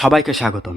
সবাইকে স্বাগতম।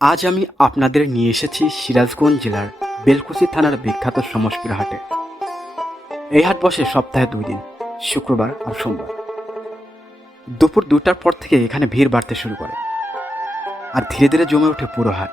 আজ আমি আপনাদের নিয়ে এসেছি সিরাজগঞ্জ জেলার বেলকুচি থানার বিখ্যাত সমষ্টির হাটে। এই হাট বসে সপ্তাহে দুই দিন, শুক্রবার আর সোমবার। দুপুর দুটার পর থেকে এখানে ভিড় বাড়তে শুরু করে। আর ধীরে ধীরে জমে ওঠে পুরো হাট।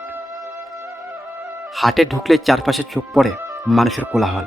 হাটে ঢুকলে চারপাশে চোখ পড়ে মানুষের কোলাহল।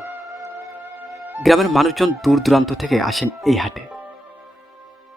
গ্রামের মানুষজন দূর দূরান্ত থেকে আসেন এই হাটে।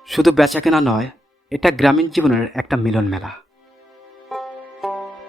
শুধু বেচাকেনা নয় এটা গ্রামীণ জীবনের একটা মিলন মেলা।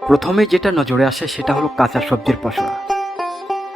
প্রথমে যেটা নজরে আসে সেটা হলো কাঁচা সবজির পসরা।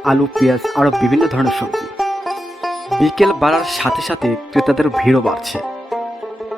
আলু, পেঁয়াজ, আরও বিভিন্ন ধরনের সবজি। বিকেল বাড়ার সাথে সাথে ক্রেতাদের ভিড়ও বাড়ছে।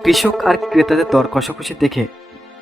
কৃষক আর ক্রেতাদের দর কষাকষি দেখে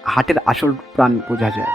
হাটের আসল প্রাণ বোঝা যায়।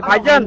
ভাইজান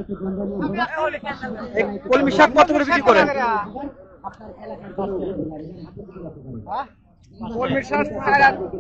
কলমি শাক কত করে বিক্রি করেন?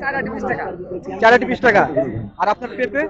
চার আটি বিশ টাকা। চার বিশ টাকা। আর আপনার পেঁপে?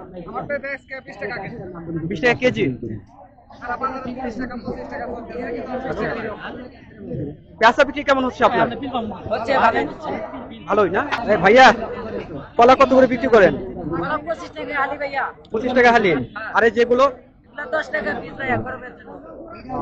বিশ টাকা কেজি। পেঁচা বিক্রি কেমন হচ্ছে আপনার? ভালোই না? ভাইয়া কলা কত করে বিক্রি করেন? পঁচিশ টাকা আলি ভাইয়া। পঁচিশ টাকা হালি। আর এই যেগুলো দশ টাকা পিস ভাইয়া করবেন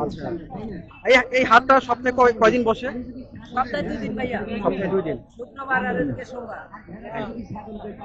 আচ্ছা। এই এই হাটটা সপ্তাহে কয় কয়দিন বসে? সপ্তাহে দুই দিন ভাইয়া। সপ্তাহে দুই দিন। শুক্রবার আর এদিকে সোমবার।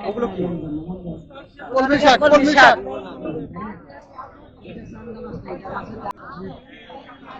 ওগুলো কি? কলমি শাক কলমি শাক।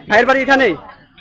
ভাইয়ের বাড়ি এখানেই?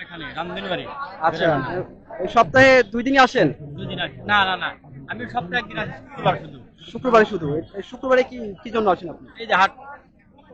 এখানে রামদিন বাড়ি। আচ্ছা। সপ্তাহে দুই দিনই আসেন? না না না। আমি সপ্তাহে একদিন আসি শুক্রবার শুধু। শুক্রবারে শুধু। এই শুক্রবারে কি কি জন্য আসেন আপনি? এই যে হাট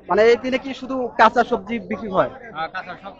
মানে এই দিনে কি শুধু কাঁচা সবজি বিক্রি হয়? কাঁচা সব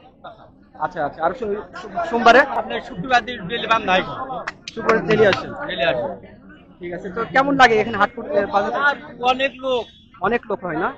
আচ্ছা আচ্ছা। আর সোমবারে? আপনার শুক্রবার দিন ডেলি বান্ধ হয় শুক্রবারে ডেলি আসেন ডেলি আসে। ঠিক আছে। তো কেমন লাগে এখানে হাট করতে? অনেক লোক। অনেক লোক হয় না?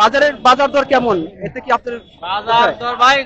বাজারের বাজার দর কেমন? এতে কি আপনার বাজার দর ভাই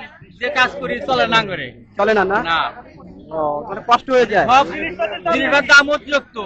যে কাজ করি চলে না করে। চলে না না? ও, মানে কষ্ট হয়ে যায়। জিনিসের দাম অতিরিক্ত।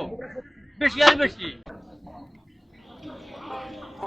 বেশি আর বেশি।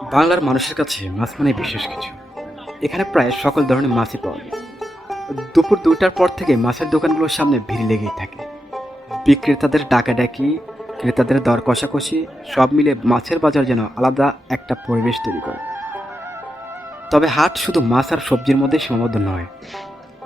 বাংলার মানুষের কাছে মাছ মানে বিশেষ কিছু। এখানে প্রায় সকল ধরনের মাছই পাওয়া যায়। দুপুর দুইটার পর থেকে মাছের দোকানগুলোর সামনে ভিড় লেগেই থাকে। বিক্রেতাদের ডাকাডাকি, ক্রেতাদের দর কষাকষি, সব মিলে মাছের বাজার যেন আলাদা একটা পরিবেশ তৈরি করে। তবে হাট শুধু মাছ আর সবজির মধ্যে সীমাবদ্ধ নয়।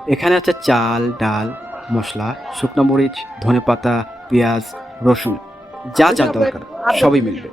এখানে আছে চাল, ডাল, মশলা, শুকনো মরিচ, ধনেপাতা, পেঁয়াজ, রসুন, যা যা দরকার, সবই মিলবে।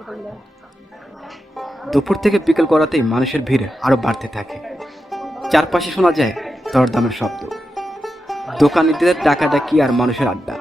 দুপুর থেকে বিকেল করাতেই মানুষের ভিড় আরও বাড়তে থাকে। চারপাশে শোনা যায় দরদামের শব্দ। দোকানিদের ডাকাডাকি আর মানুষের আড্ডা।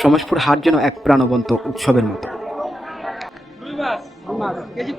সমাজপুর হাট যেন এক প্রাণবন্ত উৎসবের মতো। কি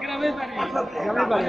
গ্রামের বাড়ি গ্রামের বাড়ি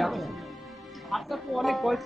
আছে হাটটা তো অনেক বয়স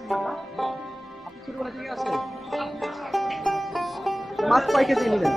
আপনি ছোটবেলা থেকে আসেন মাছ কয় কেজি নিলেন?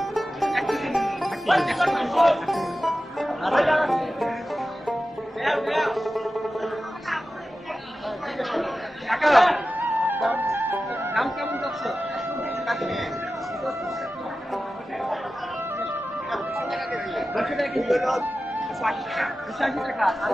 কেমন যাচ্ছে?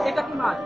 এটা কি মাছ?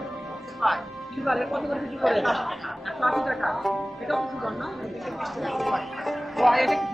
না এটা কি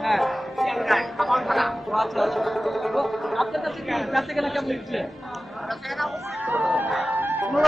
হ্যাঁ।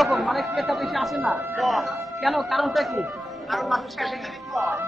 কি মানে বেশি আসে না? কেন? কারণটা কি?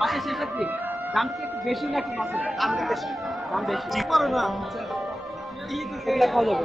মাছের শেষের দিক দাম কি একটু বেশি নাকি মাছের? দাম বেশি। দাম বেশি। এগুলা খাওয়া যাবে।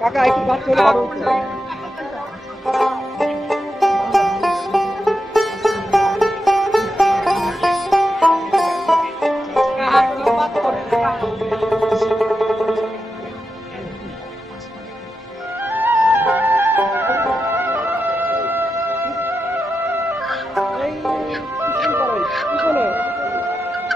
কাকা একটু বাদ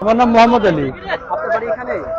আমার নাম মোহাম্মদ আলী।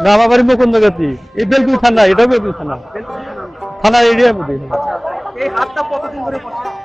না আমার বাড়ি মুকুন্দগাতি। এই বেলকুল থানা এটা বেলকুল থানা। থানা। এরিয়ার মধ্যে আচ্ছা বসে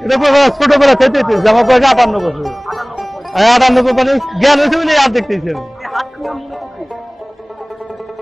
এটা ছোটবেলা খেতে আমার বয়স আটান্ন বছর। আটান্ন বছর। মানে জ্ঞান হয়েছে বলে আর দেখতেছি আমি।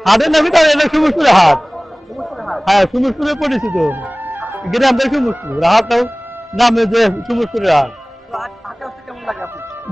হাটের নামই তার এটা সুমুসপুরে হাট হ্যাঁ সুমুসপুরে পরিচিত। গ্রামটা সুমুসপুর হাটটাও নামে যে সুমুসপুরের হাট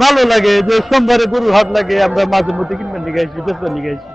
ভালো লাগে যে সোমবারে গরুর হাট লাগে আমরা মাঝে মধ্যে কিনবার নিয়ে গেছি বেচবার নিয়ে গেছি।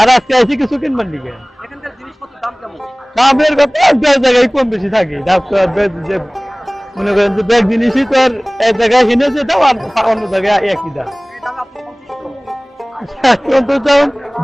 আর আজকে আইসি কিছু কিনবার নিয়ে গেছি। দামের কথা এক জায়গায় কম বেশি থাকে। মনে করেন যে ব্যাগ জিনিসই তো আর এক জায়গায় কিনে যে দাম আর অন্য জায়গায় একই দাম। এখন তো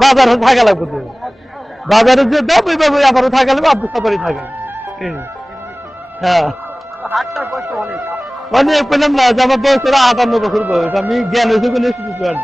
বাজারে থাকা লাগবে বাজারে যে দাম ওইভাবে আবারও থাকা লাগবে আব্দুল থাকে হ্যাঁ। মানে না যে আমার বয়স হলো আটান্ন বছর বয়স, আমি জ্ঞান হয়েছে কোনো কিছু আর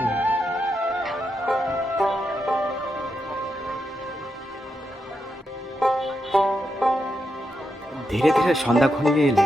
ধীরে ধীরে সন্ধ্যা ঘনিয়ে এলে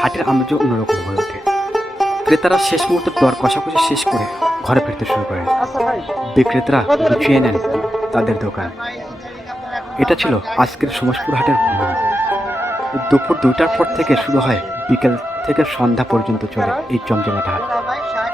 হাটের আমেজ অন্যরকম হয়ে ওঠে। ক্রেতারা শেষ মুহূর্তে দর কষাকষি শেষ করে ঘরে ফিরতে শুরু করেন বিক্রেতারা গুছিয়ে নেন তাদের দোকান। এটা ছিল আজকের সমসপুর হাটের ভ্রমণ দুপুর দুইটার পর থেকে শুরু হয় বিকেল থেকে সন্ধ্যা পর্যন্ত চলে এই জমজমাট হাট।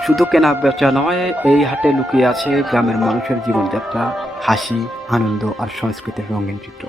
শুধু কেনা বেচা নয়, এই হাটে লুকিয়ে আছে গ্রামের মানুষের জীবনযাত্রা, হাসি, আনন্দ আর সংস্কৃতির রঙিন চিত্র।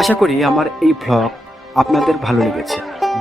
আশা করি আমার এই ব্লগ আপনাদের ভালো লেগেছে।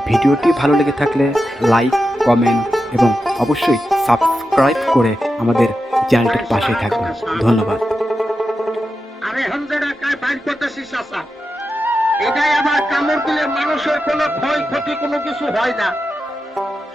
ভিডিওটি ভালো লেগে থাকলে লাইক কমেন্ট এবং অবশ্যই সাবস্ক্রাইব করে আমাদের চ্যানেলটির পাশেই থাকবেন। ধন্যবাদ। হামজা ঢাকায় বাইর করতেছি চাষা এটাই আবার কামড় দিলে মানুষের কোনো ক্ষয়ক্ষতি কোনো কিছু হয় না।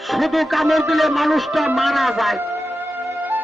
শুধু কামড় দিলে মানুষটা মারা যায়।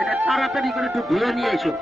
এটা তাড়াতাড়ি করে একটু ধুয়ে নিয়ে এসো।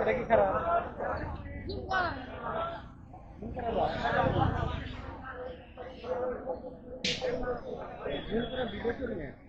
এটা কি খারাপ? ভিডিও